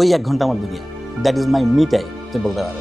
ওই এক ঘণ্টা আমার দুনিয়া that is my me time তুমি বলতে পারো।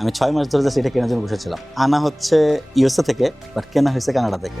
আমি ছয় মাস ধরে সেটা কেনার জন্য বসেছিলাম। আনা হচ্ছে ইউএসএ থেকে বাট কেনা হয়েছে কানাডা থেকে।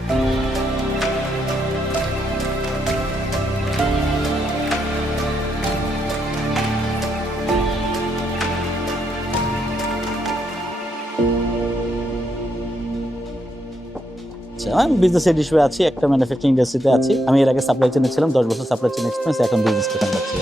আমি বিজনেস এর হিসেবে আছি, একটা ম্যানুফ্যাকচারিং ইন্ডাস্ট্রিতে আছি। আমি এর আগে সাপ্লাই চেনে ছিলাম, দশ বছর সাপ্লাই চেন এক্সপিরিয়েন্স এখন বিজনেসটা সামলাচ্ছি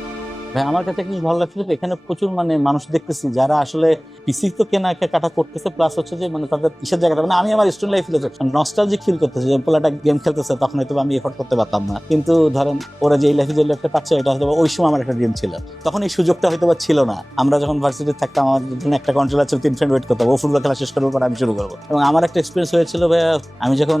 ভাই আমার কাছে একটা ভালো লাগছিল এখানে প্রচুর মানে মানুষ দেখতেছি যারা আসলে পিসি তো কেনা কাটা করতেছে প্লাস হচ্ছে যে মানে তাদের কিসের জায়গাটা? মানে আমি আমার স্টুডেন্ট লাইফে নস্টালজিক ফিল করতেছি যে পোলাটা গেম খেলতেছে তখন হয়তো আমি এফোর্ড করতে পারতাম না। কিন্তু ধরেন ওরা যে লাইফে যে লাইফটা পাচ্ছে এটা হয়তো ওই সময় আমার একটা গেম ছিল। তখন এই সুযোগটা হয়তো বা ছিল না। আমরা যখন ভার্সিটি থাকতাম আমার ধরুন একটা কন্ট্রোল আছে তিন ফ্রেন্ড ওয়েট করতাম। ও ফুটবল খেলা শেষ করার পর আমি শুরু করব। এবং আমার একটা এক্সপিরিয়েন্স হয়েছিল ভাইয়া, আমি যখন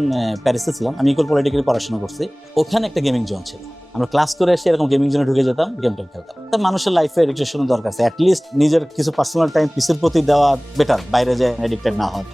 প্যারিসে ছিলাম আমি ইকুয়াল পলিটিক্যালি পড়াশোনা করছি। ওখানে একটা গেমিং জোন ছিল। আমরা ক্লাস করে এসে এরকম গেমিং জোনে ঢুকে যেতাম গেম টেম খেলতাম। মানুষের লাইফে রিক্রেশনের দরকার আছে। অ্যাটলিস্ট নিজের কিছু পার্সোনাল টাইম পিসের প্রতি দেওয়া বেটার বাইরে যে এডিক্টেড না হওয়ার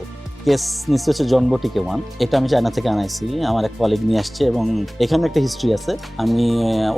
কেস নিশ্চয় হচ্ছে জন্মটিকে ওয়ান এটা আমি চায়না থেকে আনাইছি, আমার এক কলিগ নিয়ে আসছে এবং এখানে একটা হিস্ট্রি আছে। আমি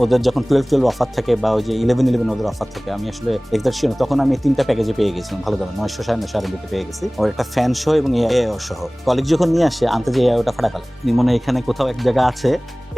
ওদের যখন টুয়েলভ টুয়েলভ অফার থাকে বা ওই যে ইলেভেন ইলেভেন ওদের অফার থাকে, আমি আসলে শিওর তখন আমি তিনটা প্যাকেজে পেয়ে গেছিলাম, ভালো দামে। নয়শো সাড়ে নয়শো আরবিতে পেয়ে গেছি। ওর একটা ফ্যান সহ এবং এ সহ কলিগ যখন নিয়ে আসে, আনতে যে ওটা ফাটা ফেলে। মনে এখানে কোথাও এক জায়গা আছে,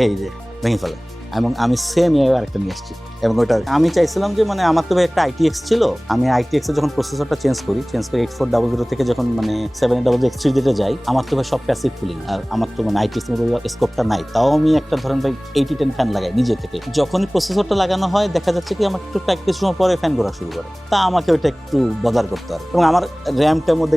এই যে, ভেঙে ফেলে। এবং আমি সেম ইয়ে আরেকটা নিয়ে আসছি। এবং ওটা আমি চাইছিলাম যে মানে আমার তো ভাই একটা আইটিএক্স ছিল, আমি আইটিএক্স যখন প্রসেসরটা চেঞ্জ করি চেঞ্জ করে এইট ফোর ডাবল জিরো থেকে যখন মানে সেভেন ডাবল এক্স থ্রি দিতে যাই, আমার তো ভাই সব প্যাসিভ কুলিং আর আমার তো মানে আইটিএক্স স্কোপটা নাই। তাও আমি একটা ধরেন ভাই এইটি টেন ফ্যান লাগাই নিজে থেকে। যখনই প্রসেসরটা লাগানো হয়, দেখা যাচ্ছে কি আমার একটু প্র্যাকটিস সময় পরে ফ্যান ঘোরা শুরু করে। তা আমাকে ওইটা একটু বদার করতে হয়। এবং আমার র্যামটার মধ্যে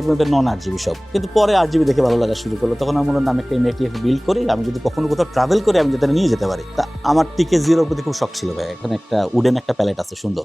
দেখবেন নন আট জিবি সব। কিন্তু পরে আট জিবি দেখে ভালো লাগা শুরু করল। তখন আমি বললাম আমি একটা এমএটিএফ বিল্ড করি, আমি যদি কখনো কোথাও ট্রাভেল করি, আমি যাতে নিয়ে যেতে পারি। তা আমার টিকে জিরোর প্রতি খুব শখ ছিল ভাই। এখানে একটা উডেন একটা প্যালেট আছে সুন্দর।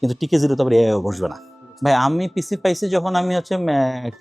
কিন্তু টিকে জিরো তো আবার এ বসবে না। ভাই, আমি পিসি পাইছি যখন আমি হচ্ছে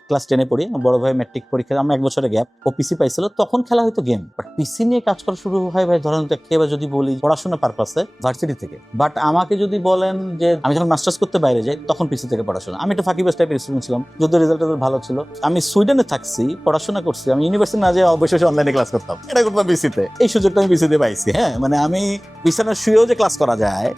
ক্লাস টেনে পড়ি, বড় ভাই ম্যাট্রিক পরীক্ষা আমার এক বছরের গ্যাপ ও পিসি পাইছিল, তখন খেলা হয়তো গেম বাট পিসি নিয়ে কাজ করা শুরু হয় ভাই, ধরেন এবার যদি বলি পড়াশোনা পারপাসে ভার্সিটি থেকে বাট আমাকে যদি বলেন যে, আমি যখন মাস্টার্স করতে বাইরে যাই, তখন পিসি থেকে পড়াশোনা, আমি একটা ফাঁকি বেস টাইপের স্টুডেন্ট ছিলাম, যদিও রেজাল্ট ভালো ছিল, আমি সুইডেনে থাকছি, পড়াশোনা করছি, আমি ইউনিভার্সিটি না যে অবশ্যই অনলাইনে ক্লাস করতাম, এটা করতাম পিসিতে এই সুযোগটা আমি পিসিতে পাইছি হ্যাঁ মানে আমি বিছানার শুয়েও যে ক্লাস করা যায়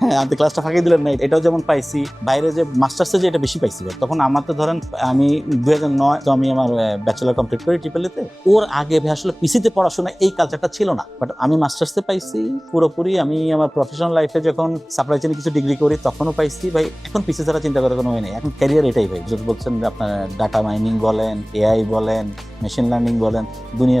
হ্যাঁ আপনি ক্লাসটা ফাঁকি দিলেন না, এটাও যেমন পাইছি, বাইরে যে মাস্টার্সে যে এটা বেশি পাইছি তখন আমার তো ধরেন, আমি দুই হাজার নয়, তো আমি আমার ব্যাচেলার কমপ্লিট করি ট্রিপলিতে ওর আগে আসলে পিসিতে পড়াশোনা এই কালচারটা ছিল না। বাট আমি মাস্টার্সে পাইছি, পুরোপুরি আমি আমার প্রফেশনাল লাইফে যখন সাপ্লাই চেনে কিছু ডিগ্রি করি, তখনও পাইছি। ভাই, এখন পিসি ছাড়া চিন্তা করার কোনো ওয়ে নেই। এখন ক্যারিয়ার এটাই ভাই। যদি বলছেন আপনার ডাটা মাইনিং বলেন এআই বলেন মেশিন লার্নিং বলেন, দুনিয়া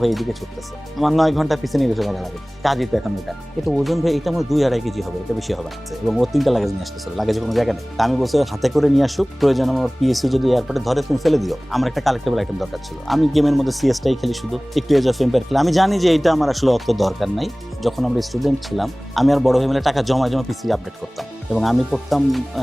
ভাই এদিকে ছুটতেছে। আমার নয় ঘণ্টা পিছনে নিয়ে চলে লাগে। কাজই তো এখন এটা। এটা ওজন ভাই, এটা আমার দুই আড়াই কেজি হবে, এটা বেশি হবে এবং ও তিনটা লাগেজ নিয়ে আসতেছিল। লাগেজে কোনো জায়গা নেই। আমি বলছি হাতে করে নিয়ে আসুক, প্রয়োজন আমার পিএসসি যদি এয়ারপোর্টে ধরে, তুমি ফেলে দিও। আমার একটা কালেক্টেবল আইটেম দরকার ছিল। আমি গেমের মধ্যে সিএসটাই খেলি শুধু। একটু এজ অফ এম্পায়ার খেলি। আমি জানি যে এটা আমার আসলে অত দরকার নাই। যখন আমরা স্টুডেন্ট ছিলাম, আমি আর বড় হয়ে মিলে টাকা জমা জমা পিসি আপডেট করতাম। এবং আমি করতাম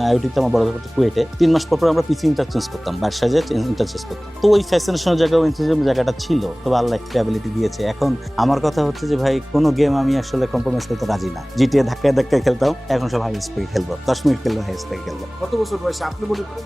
আইওটিতে আমার বড় ভাই কুয়েটে তিন মাস পর পর আমরা পিসি ইন্টারচেঞ্জ করতাম বাসায় যে ইন্টারচেঞ্জ করতাম। তো ওই ফ্যাসিনেশনের জায়গা ওই জায়গাটা ছিল। তবে আল্লাহ একটা অ্যাবিলিটি দিয়েছে। এখন আমার কথা হচ্ছে যে ভাই কোনো গেম আমি আসলে কম্প্রোমাইজ করতে রাজি না। জিটিএ ধাক্কায় ধাক্কায় খেলতাম। এখন সব হাই স্পিড খেলব। দশ মিনিট খেলব হাই স্পিড খেলব। কত বছর বয়সে? আপনি মনে করেন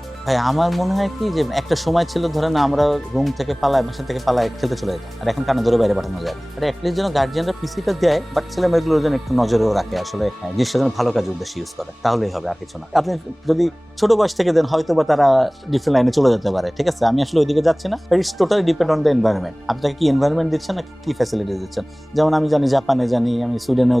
ভাই আমার মনে হয় কি যে একটা সময় ছিল ধরেন আমরা রুম থেকে পালায় বাসা থেকে পালায় খেলতে চলে যেতাম। আর এখন কানে ধরে বাইরে পাঠানো যায়। আর অ্যাটলিস্ট যেন গার্জিয়ানরা পিসিটা দেয় বাট ছেলে মেয়েগুলোর যেন একটু নজরেও রাখে। আসলে হ্যাঁ, জিনিসটা যেন ভালো কাজে উদ্দেশ্যে ইউজ করে, তাহলেই হবে আর কিছু না। আপনি যদি ছোট বয়স থেকে দেন হয়তো বা তারা ডিফারেন্ট লাইনে চলে যেতে পারে, ঠিক আছে? আমি আসলে ওইদিকে যাচ্ছি না। It's totally depend on the environment আপনাকে কি এনভায়রনমেন্ট দিচ্ছেন না কি ফ্যাসিলিটি দিচ্ছেন? যেমন আমি জানি, জাপানে জানি, আমি সুইডেনেও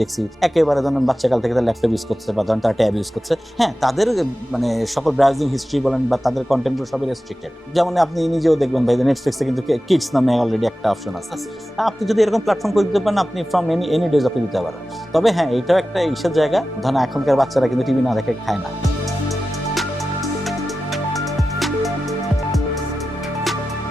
দেখছি, একেবারে ধরেন বাচ্চাকাল থেকে তারা ল্যাপটপ ইউজ করছে বা ধরেন তারা ট্যাব ইউজ করছে। হ্যাঁ তাদের মানে সকল ব্রাউজিং হিস্ট্রি বলেন বা তাদের কন্টেন্ট সবই রেস্ট্রিক্টেড যেমন আপনি নিজেও দেখবেন ভাই নেটফ্লিক্সে কিন্তু কিডস নামে অলরেডি একটা অপশন আছে। আপনি যদি এরকম প্ল্যাটফর্ম করে দিতে পারেন, আপনি ফ্রম এনি এনি ডেজ আপনি দিতে পারেন। তবে হ্যাঁ এটাও একটা ইসের জায়গা। ধরেন এখনকার বাচ্চারা কিন্তু টিভি না দেখে খায় না।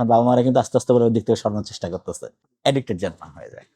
এখন বাবা মারা কিন্তু আস্তে আস্তে বলে ওই দিক থেকে সরানোর চেষ্টা করতেছে। অ্যাডিক্টেড যেন না হয়ে যায়।